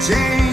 change.